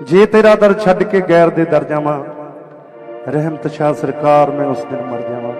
ਜੇ ਤੇਰਾ ਦਰ ਛੱਡ ਕੇ ਗੈਰ ਦੇ ਦਰ ਜਾਵਾਂ, ਰਹਿਮਤ ਸ਼ਾਹ ਸਰਕਾਰ ਮੈਂ ਉਸ ਦਿਨ ਮਰ ਜਾਵਾਂ।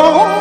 Oh,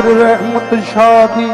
ਹੋਏ ਰਹਿਮਤ ਸ਼ਾਹ ਦੀ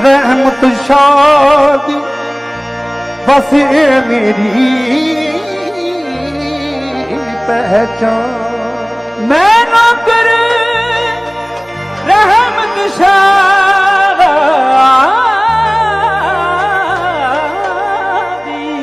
ਰਹਿਮਤ ਸ਼ਾਹ ਦੀ ਬਸ ਇਹ ਮੇਰੀ ਪਹਿਚਾਨ ਮੈਂ ਨੌਕਰ ਰਹਿਮਤ ਸ਼ਾਹ ਦੀ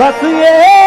ਬਸ ਇਹ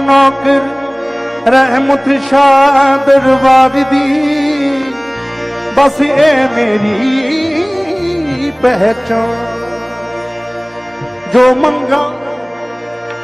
ਨੌਕਰ, ਰਹਿਮਤ ਸ਼ਾਹ ਦਰਬਾਰ ਦੀ। ਬਸ ਇਹ ਮੇਰੀ ਪਹਿਚਾਨ ਜੋ ਮੰਗਾ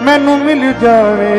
ਮੈਨੂੰ ਮਿਲ ਜਾਵੇ,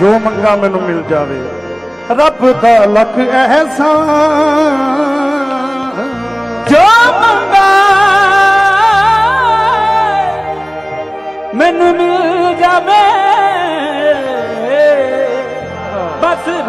ਜੋ ਮੰਗਾ ਮੈਨੂੰ ਮਿਲ ਜਾਵੇ, ਰੱਬ ਦਾ ਲੱਖ ਅਹਿਸਾਨ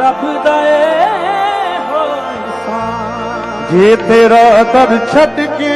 ਬਸ ਰੱਬ ਦਾ ਏ ਹੋ ਇਨਸਾਨ। ਜੇ ਤੇਰਾ ਦਰ ਛੱਡ ਕੇ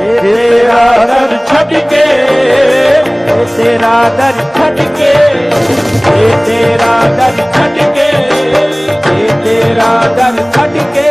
ਜੇ ਤੇਰਾ ਦਰ ਛੱਡ ਕੇ ਜੇ ਤੇਰਾ ਦਰ ਛੱਡ ਕੇ ਜੇ ਤੇਰਾ ਦਰ ਛੱਡ ਕੇ ਜੇ ਤੇਰਾ ਦਰ ਛੱਡ ਕੇ।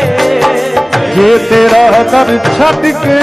ਜੇ ਤੇਰਾ ਦਰ ਛੱਡ ਕੇ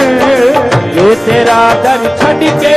ਜੇ ਤੇਰਾ ਦਰ ਛੱਡ ਕੇ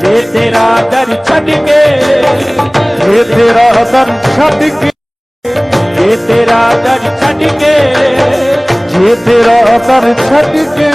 ਜੇ ਤੇਰਾ ਦਰ ਛੱਡ ਕੇ। ਜੇ ਤੇਰਾ ਦਰ ਛੱਡ ਕੇ ਜੇ ਤੇਰਾ ਦਰ ਛੱਡ ਕੇ। ਜੇ ਤੇਰਾ ਦਰ ਛੱਡ ਕੇ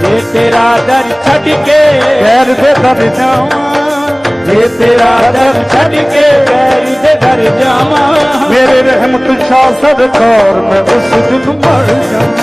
ਜੇ ਤੇਰਾ ਦਰ ਛੱਡ ਕੇ। ਗੈਰ ਦੇ ਦਰ ਜਾਵਾਂ ਜੇ ਤੇਰਾ ਦਰ ਛੱਡ ਕੇ ਗੈਰੀ ਦੇ ਦਰ ਜਾਵਾਂ। ਮੇਰੇ ਰਹਿਮਤ ਸ਼ਾਹ ਸਰਕਾਰ, ਮੈਂ ਉਸ ਦਿਨ ਮਰ ਜਾਵਾਂ।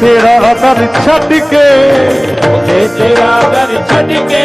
ਤੇਰਾ ਦਰ ਛੱਡ ਕੇ। ਜੇ ਤੇਰਾ ਦਰ ਛੱਡ ਕੇ।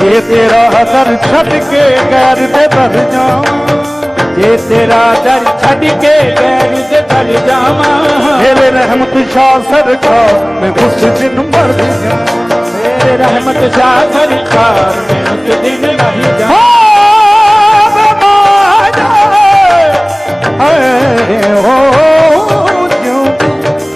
ਜੇ ਤੇਰਾ ਦਰ ਛੱਡ ਕੇ ਗੈਰ ਦੇ ਦਰ ਜਾਵਾਂ। ਜੇ ਤੇਰਾ ਦਰ ਛੱਡ ਕੇ ਗੈਰੀ ਦੇ ਦਰ ਜਾਵਾਂ। ਮੇਰੇ ਰਹਿਮਤ ਸ਼ਾਹ ਸਰਕਾਰ ਮੈਂ ਉਸ ਦਿਨ ਮਰ ਜਾਵਾਂ ਮੇਰੇ ਰਹਿਮਤ ਸ਼ਾਹ ਸਰਕਾਰ ਮੈਂ ਉਸ ਦਿਨ ਮਰ ਜਾਵਾਂ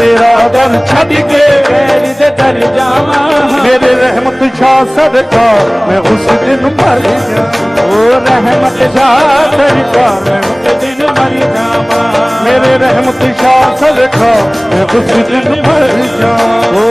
ਤੇਰਾ ਦਰ ਛੱਡ ਕੇ ਗੈਰ ਦੇ ਦਰ ਜਾਵਾਂ। ਮੇਰੇ ਰਹਿਮਤ ਸ਼ਾਹ ਸਦਕਾ, ਮੈਂ ਉਸ ਦਿਨ ਮਰ ਜਾ ਓ ਰਹਿਮਤ ਸ਼ਾਹ ਸਰਕਾਰ ਮੈਂ ਉਸ ਦਿਨ ਮਰ ਜਾਵਾਂ। ਮੇਰੇ ਰਹਿਮਤ ਸ਼ਾਹ ਸਦਕਾ, ਮੈਂ ਉਸ ਦਿਨ ਮਰ ਜਾ ਓ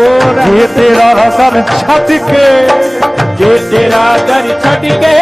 ਜੇ ਤੇਰਾ ਦਰ ਛੱਡ ਕੇ, ਜੇ ਤੇਰਾ ਦਰ ਛੱਡ ਕੇ,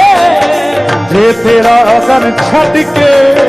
ਜੇ ਤੇਰਾ ਦਰ ਛੱਡ ਕੇ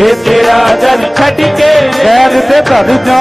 ਜੇ ਤੇਰਾ ਦਰ ਛੱਡ ਕੇ ਕੈਦ ਤੇ ਧਰ ਜਾ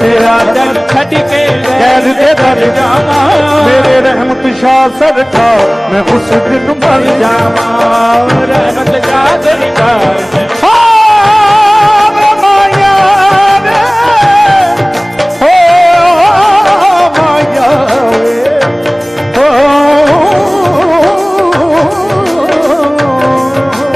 ਤੇਰਾ ਦਰ ਛੱਡ ਕੇ ਕੈਦ ਤੇ ਜਾ ਜਾਵਾਂ। ਮੇਰੇ ਰਹਿਮਤ ਸ਼ਾਹ ਸਦਕਾ ਮੈਂ ਉਸ ਦਿਨ ਮਰ ਜਾਵਾਂ। ਰਹਿਮਤ ਸ਼ਾਹ ਸਰਕਾਰ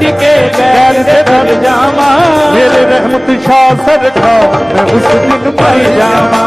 ਦਰ ਛੱਡ ਕੇ ਗੈਰ ਦੇ ਦਰ ਜਾਵਾਂ ਮੇਰੇ ਰਹਿਮਤ ਸ਼ਾਹ ਸਦਕਾ ਮੈਂ ਉਸ ਦਿਨ ਮਰ ਮਰ ਜਾ ਜਾਵਾਂ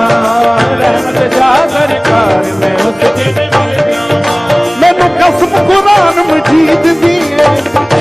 ਰਹਿਮਤ ਸ਼ਾਹ ਸਰਕਾਰ ਮੈਂ ਉਸ ਦਿਨ ਮਰ ਜਾਵਾਂ ਮੈਨੂੰ ਕਸਮ ਕੁਰਾਨ ਮਜੀਦ ਦੀ ਏ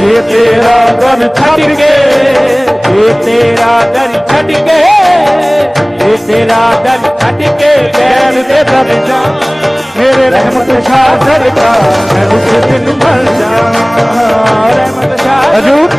ਜੇ ਤੇਰਾ ਦਰ ਛੱਡ ਛੱਡ ਕੇ ਕੇ ਜੇ ਤੇਰਾ ਦਰ ਛੱਡ ਕੇ ਜੇ ਤੇਰਾ ਦਰ ਛੱਡ ਕੇ ਗੈਰ ਦੇ ਦਰ ਜਾਵਾਂ ਮੇਰੇ ਰਹਿਮਤ ਸ਼ਾਹ ਹਜੂਰ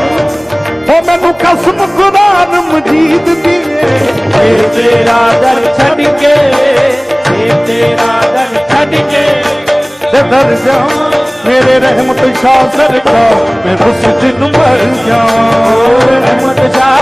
ਉਹ ਮੈਨੂੰ ਕਸਮ ਕੁਰਾਨ ਮਜੀਦ ਦੀ ਜੇ ਤੇਰਾ ਦਰ ਛੱਡ ਕੇ ਜੇ ਤੇਰਾ ਦਰ ਛੱਡ ਕੇ। ਤੇ ਦਰ ਜਾ ਮੇਰੇ ਰਹਿਮਤ ਸ਼ਾਹ ਸਦਕਾ ਮੈਂ ਉਸ ਦਿਨ ਮਰ ਜਾ ਰਹਿਮਤ ਸ਼ਾਹ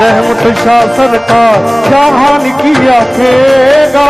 ਰਹਿਮਤ ਸ਼ਾਹ ਸਰਕਾਰ ਜਹਾਨ ਕੀ ਆਖੇਗਾ?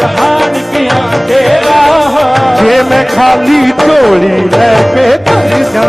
ਜਹਾਨ ਕੀ ਆਖੇਗਾ ਜੇ ਮੈਂ ਖਾਲੀ ਝੋਲੀ ਲੈ ਕੇ ਘਰ ਜਾ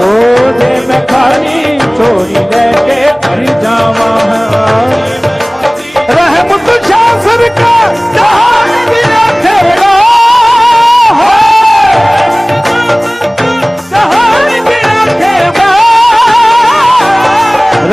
ਓ ਜੇ ਮੈਂ ਖਾਲੀ ਝੋਲੀ ਲੈ ਕੇ ਘਰ ਜਾਵਾਂ। ਰਹਿਮਤ ਸ਼ਾਹ ਸਰਕਾਰ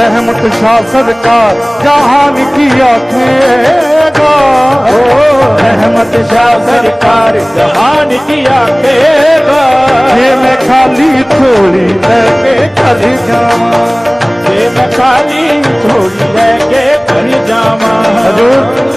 ਰਹਿਮਤ ਸ਼ਾਹ ਸਰਕਾਰ ਜਹਾਨ ਕੀ ਆਖੇਗਾ? ਰਹਿਮਤ ਸ਼ਾਹ ਸਰਕਾਰ ਜਹਾਨ ਕੀ ਆਖੇਗਾ? ਜੇ ਮੈਂ ਖਾਲੀ ਝੋਲੀ ਲੈ ਕੇ ਘਰ ਜਾਵਾਂ, ਜੇ ਮੈਂ ਖਾਲੀ ਝੋਲੀ ਲੈ ਕੇ ਘਰ ਹਜੂਰ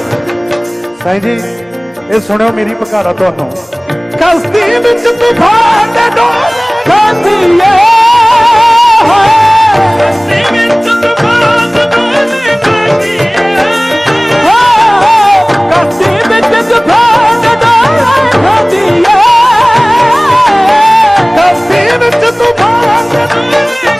ਸਾਈਂ ਜੀ, ਇਹ ਸੁਣਿਓ ਮੇਰੀ ਪਕਾਰਾ ਤੁਹਾਨੂੰ। ਕਸਤੀ ਵਿੱਚ ਤੂਫਾਨ ਦੇ ਡੋਲੇ ਖਾਂਦੀਏ ਕਸਤੀ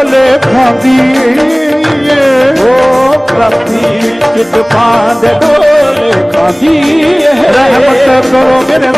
ਡੋਲੇ ਖਾਂਦੀ ਏ। ਓ ਕਸਤੀ ਵਿੱਚ ਤੂਫਾਨ ਡੋਲੇ ਖਾਂਦੀਏ ਰਹਿਮਤ ਕਰੋ ਮੇਰੇ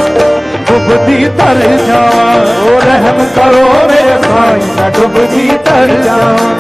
ਡੁੱਬਦੀ ਤਰ ਜਾਵਾਂ। ਓ ਰਹਿਮ ਕਰੋ ਮੇਰੇ ਸਾਈਂ, ਮੈਂ ਡੁੱਬਦੀ ਤਰ ਜਾਵਾਂ।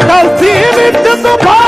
ਕਲਸੀ ਵਿੱਚ ਤੂਫਾਨ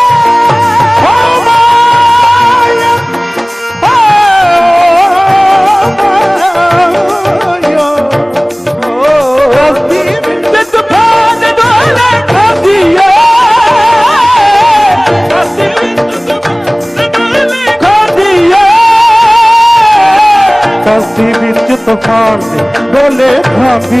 ਤੂਫਾਨ ਦੇ ਡੋਲੇ ਖਾਂਦੀ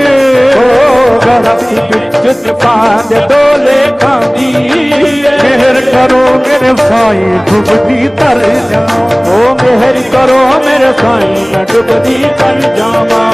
ਏ ਓ ਗਰਤੀ ਵਿੱਚ ਤੂਫਾਨ ਦੇ ਡੋਲੇ ਖਾਂਦੀ ਏ ਮਿਹਰ ਕਰੋ ਮੇਰੇ ਸਾਈਂ, ਡੁੱਬਦੀ ਤਰ ਜਾਵਾਂ। ਓ ਮਿਹਰ ਕਰੋ ਮੇਰੇ ਸਾਈਂ, ਮੈਂ ਡੁੱਬਦੀ ਤਰ ਜਾਵਾਂ।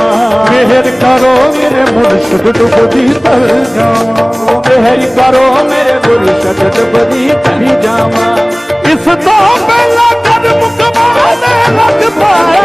ਮਿਹਰ ਕਰੋ ਮੇਰੇ ਮੁਰਸ਼ਿਦ, ਡੁੱਬਦੀ ਤਰ ਜਾਵਾਂ। ਓ ਮਿਹਰ ਕਰੋ ਮੇਰੇ ਮੁਰਸ਼ਦ, ਡੁੱਬਦੀ ਤਰ ਜਾਵਾਂ। ਇਸ ਤੋਂ ਪਹਿਲਾਂ ਕਦਮ ਕਮਾਨੇ ਲੱਗ ਪਾਇਆ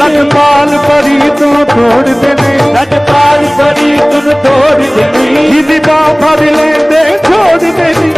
ਦੇਣੀ ਲਖਪਾਲ ਪ੍ਰੀਤ ਨੂੰ ਤੋੜ ਦੇਣੇ ਰਜਪਾਲ ਪ੍ਰੀਤ ਨੂੰ ਤੋੜ ਦੇਣੀ ਜਿਹਦੀ ਬਾਹ ਫੜ ਲੈਂਦੇ ਛੋੜ ਦੇਣੀ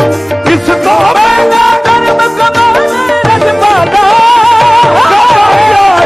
ਇਸ ਤੋਂ ਪਹਿਲਾਂ ਕਰਮ ਕਮਾਵੇ ਰਜਪਾਲਾ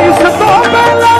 ਇਸ ਤੋਂ ਪਹਿਲਾਂ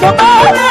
ਕਮਾਵੇ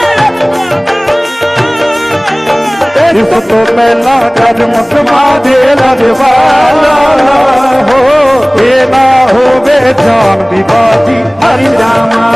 ਇਸ ਤੋਂ ਪਹਿਲਾਂ ਕਦਮ ਕਮਾ ਦੇ ਲਗਵਾਲਾ ਹੋ ਇਹ ਨਾ ਹੋਵੇ ਜਾਨ ਦੀ ਬਾਜੀ, ਹਰੀ ਰਾਮਾ।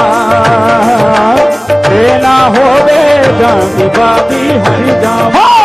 ਇਹ ਨਾ ਹੋਵੇ ਜਾਂਦੀ ਬਾਦੀ ਹਰੀ ਰਾਮਾ।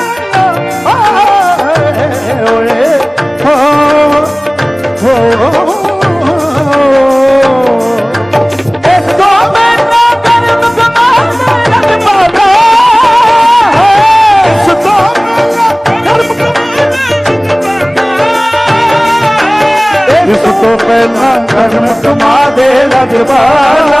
ਤੋਂ ਪਹਿਲਾਂ ਕਰਮ ਤੁਮਾ ਦੇ ਲਗਵਾਲਾ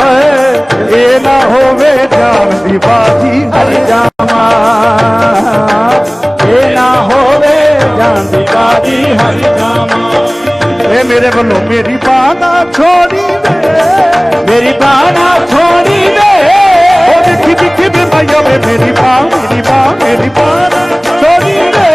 ਹੈ ਇਹ ਨਾ ਹੋਵੇ ਜਾਨ ਦੀ ਬਾਜੀ ਹਰੀ ਰਾਮਾ ਇਹ ਨਾ ਹੋਵੇ ਜਾਂਦੀ ਬਾਦੀ ਹਰੀ ਰਾਮਾ ਇਹ ਮੇਰੇ ਵੱਲੋਂ ਮੇਰੀ ਬਾਣਾ ਛੋੜੀ ਦੇ, ਮੇਰੀ ਬਾਣਾ ਛੋੜੀ ਦੇ। ਉਹ ਦੇਖੀ ਦੇਖੀ ਵੀ ਮਾਇਆ ਵੇ, ਮੇਰੀ ਬਾਹ ਮੇਰੀ ਬਾਹ ਮੇਰੀ ਬਾਣਾ ਛੋੜੀ ਦੇ।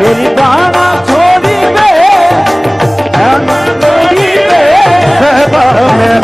ਮੇਰੀ ਬਾਣਾ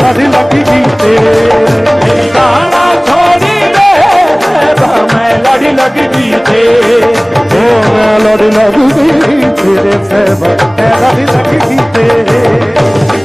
ਮੈਂ ਨਦੀ ਲੱਗੀ ਜੀ ਤੇ ਛੋੜੀ ਦੇ ਮੈਂ ਲੜੀ ਲੱਗੀ ਤੇ ਉਹ ਮੈਂ ਲੜ ਲੱਗਦੀ ਤੇਰੇ ਸਹਿਬਾ ਮੈਂ ਨਦੀ ਲੱਗੀ ਜੀ ਤੇ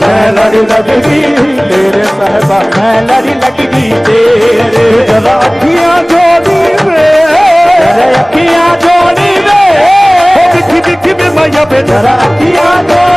ਮੈਂ ਲੜ ਗਈ ਤੇਰੇ ਸਹਿਬਾ ਮੈਂ ਲੜੀ ਲੱਗੀ ਤੇਰੇ ਜਦਾ ਅੱਖੀਆਂ ਜੋੜੀ ਵੇ ਤੇਰੇ ਅੱਖੀਆਂ ਜੋੜੀ ਦੇ। ਉਹ ਦੇਖੀ ਦੇਖੀ ਵੀ ਮਾਇਆ ਵੇ ਜਰਾ ਅੱਖੀਆਂ ਜੋੜੀ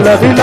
ਮੈਂ ਮੇਰੀ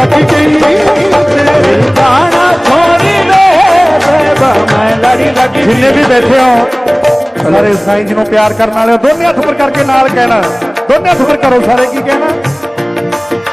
ਬਾਣਾ ਛੋੜੀ ਦੇ ਬਾ ਮੈਂ ਲੜੀ ਲੱਗੀ ਜਿੰਨੇ ਵੀ ਬੈਠੇ ਹੋ ਸਾਰੇ ਸਾਈਂ ਜੀ ਨੂੰ ਪਿਆਰ ਕਰਨ ਵਾਲੇ ਦੋਨੇ ਹੱਥ ਉੱਪਰ ਕਰਕੇ ਨਾਲ ਕਹਿਣਾ ਦੋਨੇ ਹੱਥ ਉੱਪਰ ਕਰੋ ਸਾਰੇ ਕੀ ਕਹਿਣਾ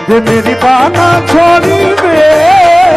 ਜੇ ਮੇਰੀ ਬਾਣਾ ਛੋੜੀ ਵੇ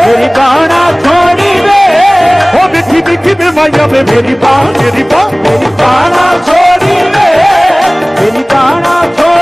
ਮੇਰੀ ਬਾਣਾ ਛੋੜੀ ਦੇ ਉਹ ਦੇਖੀ ਦੇਖੀ ਵੇ ਮਾਇਆ ਵੇ ਮੇਰੀ ਬਾਹ ਮੇਰੀ ਬਾਹ ਮੇਰੀ ਬਾਣਾ ਛੋੜੀ ਦੇ ਮੇਰੀ ਬਾਣਾ ਛੋੜੀ ਦੇ ਸੋਹਣਿਆ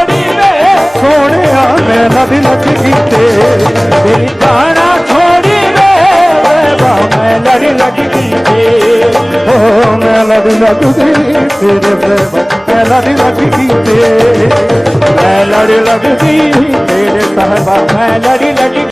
ਮੈਂ ਨਦੀ ਲੱਗੀ ਤੇ ਮੇਰੀ ਬਾਣਾ ਛੋੜੀ ਦੇ ਬਾ ਮੈਂ ਲੜੀ ਲੱਗੀ ਤੇ ਓ, ਮੈਂ ਲੜੀ ਲੱਗਦੀ ਤੇਰੇ ਪ੍ਰੇਮ ਮੈਂ ਲੜੀ ਲੱਗੀ ਤੇ ਮੈਂ ਲੜੀ ਲੱਗਦੀ ਤੇਰੇ ਸਾਹਿਬਾ ਮੈਂ ਲੜੀ ਲੱਗੀ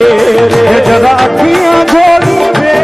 ਤੇਰੇ ਇਹ ਜਦਾ ਅੱਖੀਆਂ ਜੋੜੀ ਵੇ,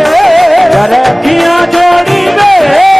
ਯਾਰ ਅੱਖੀਆਂ ਜੋੜੀ ਦੇ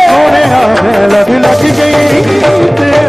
ਸੋਹਣਿਆ ਮੈਂ ਲੜੀ ਲੱਗੀ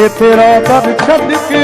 ਜੇ ਤੇਰਾ ਦਰ ਛੱਡ ਕੇ,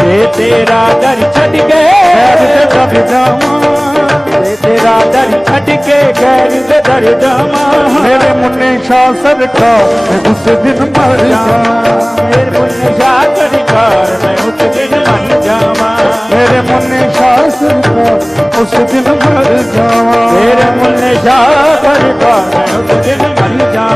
ਜੇ ਤੇਰਾ ਦਰ ਛੱਡ ਕੇ, ਗੈਰ ਦੇ ਦਰ ਜਾਵਾਂ। ਜੇ ਤੇਰਾ ਦਰ ਛੱਡ ਕੇ, ਗੈਰ ਦੇ ਦਰ ਜਾਵਾਂ। ਮੇਰੇ ਮੁੰਨੇ ਸ਼ਾਹ ਸਰਕਾਰ ਮੈਂ ਉਸ ਦਿਨ ਮਰ ਜਾਵਾਂ। ਮੇਰੇ ਮੁੰਨੇ ਸ਼ਾਹ ਸਰਕਾਰ ਮੈਂ ਉਸ ਦਿਨ ਮਰ ਜਾਵਾਂ। ਮੇਰੇ ਮੁੰਨੇ